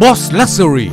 Boss Luxury,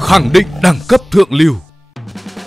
Khẳng định đẳng cấp thượng lưu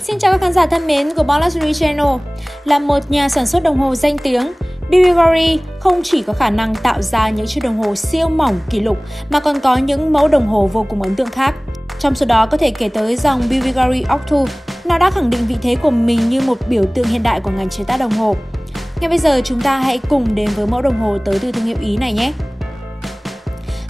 Xin chào các khán giả thân mến của Boss Luxury Channel Là một nhà sản xuất đồng hồ danh tiếng Bulgari không chỉ có khả năng tạo ra những chiếc đồng hồ siêu mỏng kỷ lục, mà còn có những mẫu đồng hồ vô cùng ấn tượng khác. Trong số đó có thể kể tới dòng Bulgari Octo. Nó đã khẳng định vị thế của mình như một biểu tượng hiện đại của ngành chế tác đồng hồ. Ngay bây giờ chúng ta hãy cùng đến với mẫu đồng hồ tới từ thương hiệu Ý này nhé.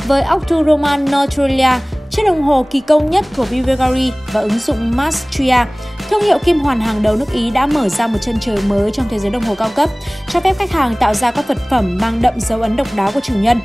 Với Octo Roman Naturalia, chiếc đồng hồ kỳ công nhất của Bulgari và ứng dụng Mastria, thương hiệu kim hoàn hàng đầu nước Ý đã mở ra một chân trời mới trong thế giới đồng hồ cao cấp, cho phép khách hàng tạo ra các vật phẩm mang đậm dấu ấn độc đáo của chủ nhân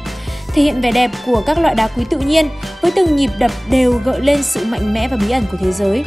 thể hiện vẻ đẹp của các loại đá quý tự nhiên với từng nhịp đập đều gợi lên sự mạnh mẽ và bí ẩn của thế giới.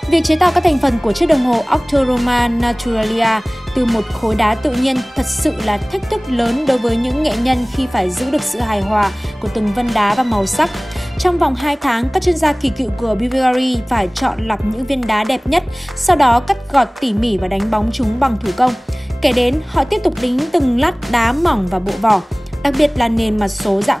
Việc chế tạo các thành phần của chiếc đồng hồ Octoroma Naturalia từ một khối đá tự nhiên thật sự là thách thức lớn đối với những nghệ nhân khi phải giữ được sự hài hòa của từng vân đá và màu sắc. Trong vòng 2 tháng, các chuyên gia kỳ cựu của Bulgari phải chọn lọc những viên đá đẹp nhất, sau đó cắt gọt tỉ mỉ và đánh bóng chúng bằng thủ công. Kể đến, họ tiếp tục đính từng lát đá mỏng và bộ vỏ, đặc biệt là nền mặt số dạng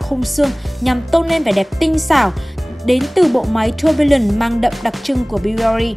khung xương nhằm tôn lên vẻ đẹp tinh xảo đến từ bộ máy Tourbillon mang đậm đặc trưng của Bulgari.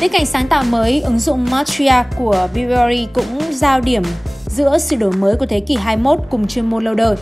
Bên cạnh sáng tạo mới, ứng dụng Matria của Bulgari cũng giao điểm giữa sự đổi mới của thế kỷ 21 cùng chuyên môn lâu đời.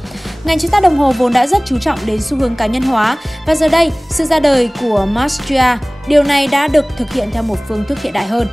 Ngành chế tác đồng hồ vốn đã rất chú trọng đến xu hướng cá nhân hóa và giờ đây, sự ra đời của Matria, điều này đã được thực hiện theo một phương thức hiện đại hơn.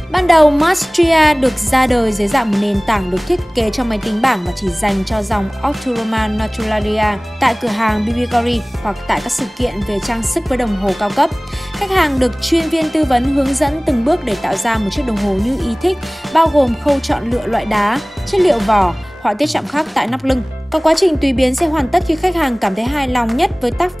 Ban đầu, Mastria được ra đời dưới dạng một nền tảng được thiết kế cho máy tính bảng và chỉ dành cho dòng Octuroma Naturalia tại cửa hàng Bibigori hoặc tại các sự kiện về trang sức với đồng hồ cao cấp. Khách hàng được chuyên viên tư vấn hướng dẫn từng bước để tạo ra một chiếc đồng hồ như ý thích, bao gồm khâu chọn lựa loại đá, chất liệu vỏ, họa tiết chạm khắc tại nắp lưng. Còn quá trình tùy biến sẽ hoàn tất khi khách hàng cảm thấy hài lòng nhất với tác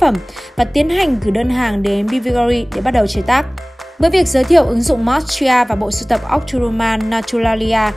phẩm và tiến hành gửi đơn hàng đến Bulgari để bắt đầu chế tác. Với việc giới thiệu ứng dụng Mastria và bộ sưu tập Octuruma Naturalia,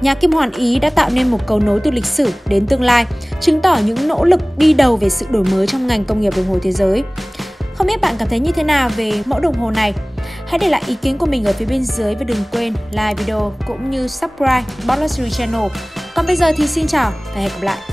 nhà kim hoàn Ý đã tạo nên một cầu nối từ lịch sử đến tương lai, chứng tỏ những nỗ lực đi đầu về sự đổi mới trong ngành công nghiệp đồng hồ thế giới. Không biết bạn cảm thấy như thế nào về mẫu đồng hồ này? Hãy để lại ý kiến của mình ở phía bên dưới và đừng quên like video cũng như subscribe Boss Channel. Còn bây giờ thì xin chào và hẹn gặp lại!